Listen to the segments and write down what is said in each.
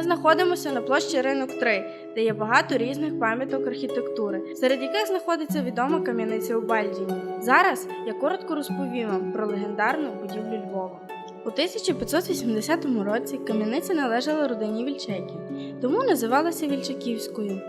знаходимося на площі Ринок 3, де є багато різних пам'яток архітектури, серед яких знаходиться відома кам'яниця у Бальдіні. Зараз я коротко розповім вам про легендарну будівлю Львова. У 1580 році кам'яниця належала родині Вільчеків, тому називалася Вільчаківською.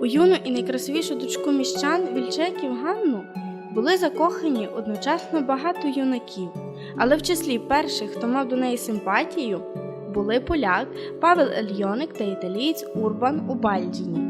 У юну і найкрасивішу дочку міщан Вільчеків Ганну були закохані одночасно багато юнаків, але в числі перших, хто мав до неї симпатію, були поляк Павел Ельйоник та італієць Урбан у Бальдіні.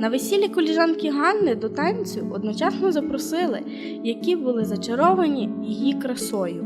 На весіллі коліжанки Ганни до танцю одночасно запросили, які були зачаровані її красою.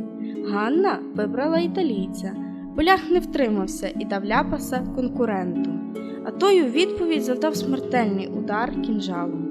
Ганна вибрала італійця. Поляк не втримався і дав ляпаса конкуренту, а той у відповідь завдав смертельний удар кінжалом.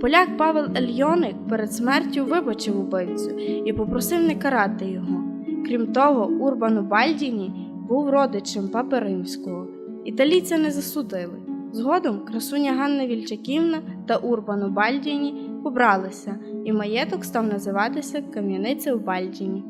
Поляк Павел Ельйоник перед смертю вибачив убивцю і попросив не карати його. Крім того, Урбан у Бальдіні був родичем папи римського. Італійця не засудили. Згодом красуня Ганна Вільчаківна та Урбан у Бальдіні побралися, і маєток став називатися Кам'яниця у Бальдіні.